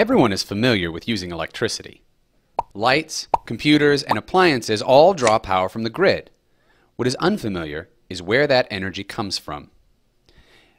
Everyone is familiar with using electricity. Lights, computers, and appliances all draw power from the grid. What is unfamiliar is where that energy comes from.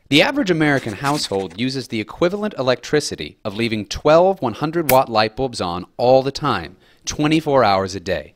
The average American household uses the equivalent electricity of leaving 12 100 watt light bulbs on all the time, 24 hours a day.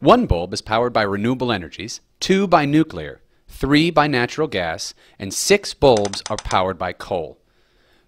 One bulb is powered by renewable energies, two by nuclear, three by natural gas, and six bulbs are powered by coal.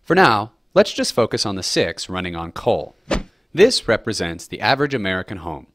For now, let's just focus on the six running on coal. This represents the average American home.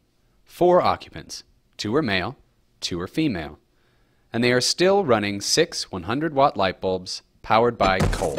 Four occupants, two are male, two are female, and they are still running six 100 watt light bulbs powered by coal.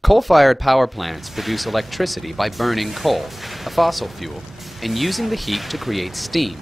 Coal fired power plants produce electricity by burning coal, a fossil fuel, and using the heat to create steam.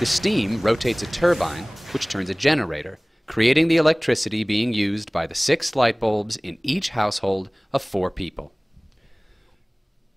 The steam rotates a turbine, which turns a generator, creating the electricity being used by the six light bulbs in each household of four people.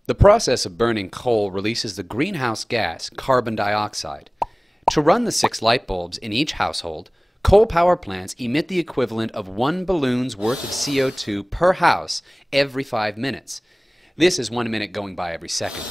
The process of burning coal releases the greenhouse gas carbon dioxide. To run the six light bulbs in each household, coal power plants emit the equivalent of one balloon's worth of CO2 per house every five minutes. This is one minute going by every second.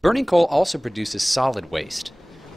Burning coal also produces solid waste.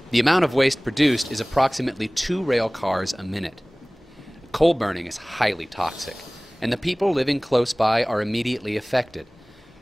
The amount of waste produced is approximately two rail cars a minute. Coal burning is highly toxic, and the people living close by are immediately affected.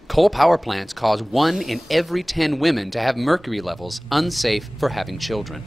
Coal power plants cause one in every 10 women to have mercury levels unsafe for having children.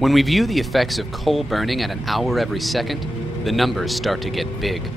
When we view the effects of coal burning at an hour every second, the numbers start to get big.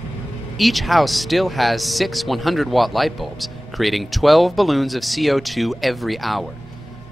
Each house still has six 100 watt light bulbs, creating 12 balloons of CO2 every hour.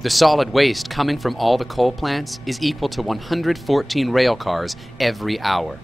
The solid waste coming from all the coal plants is equal to 114 rail cars every hour.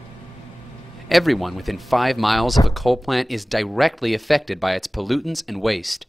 Everyone within five miles of a coal plant is directly affected by its pollutants and waste.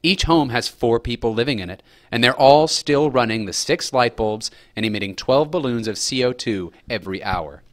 Each home has four people living in it, and they're all still running the six light bulbs and emitting 12 balloons of CO2 every hour.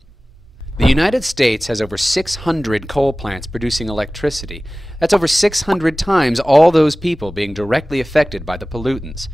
The United States has over 600 coal plants producing electricity. That's over 600 times all those people being directly affected by the pollutants.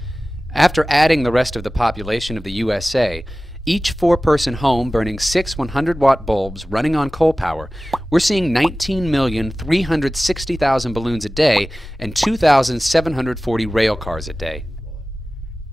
After adding the rest of the population of the USA, each four person home burning six 100 watt bulbs running on coal power, we're seeing 19,360,000 balloons a day and 2,740 rail cars a day.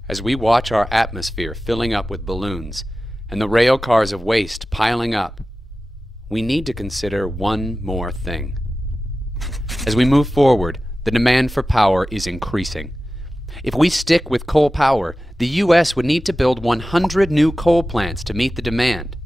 As we watch our atmosphere filling up with balloons and the rail cars of waste piling up, we need to consider one more thing. As we move forward, the demand for power is increasing. If we stick with coal power, the U.S. would need to build 100 new coal plants to meet the demand.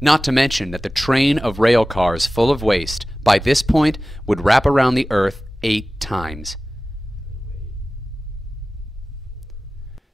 Not to mention that the train of rail cars full of waste, by this point, would wrap around the Earth eight times.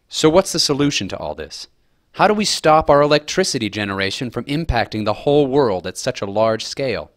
So, what's the solution to all this? How do we stop our electricity generation from impacting the whole world at such a large scale?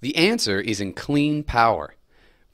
The answer is in clean power.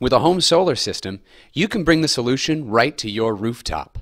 With a home solar system, you can bring the solution right to your rooftop.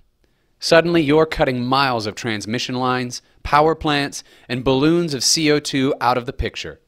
Suddenly, you're cutting miles of transmission lines, power plants, and balloons of CO2 out of the picture.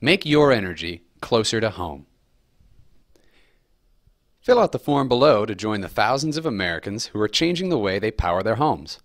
Make your energy closer to home. Fill out the form below to join the thousands of Americans who are changing the way they power their homes.